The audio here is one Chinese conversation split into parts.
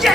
你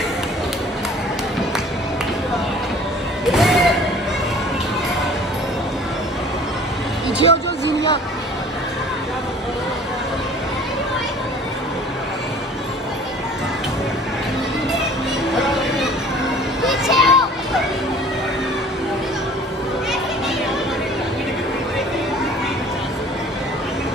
就要这样。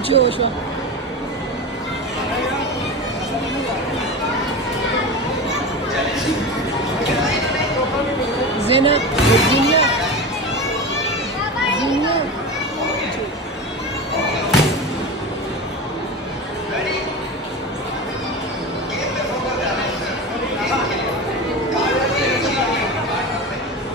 İçiyor şu an. Zeynep,